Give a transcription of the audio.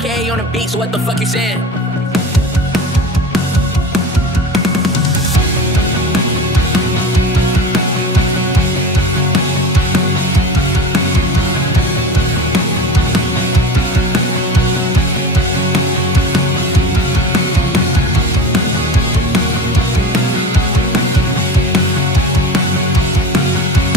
K on the beat, so what the fuck you saying?